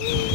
Yeah.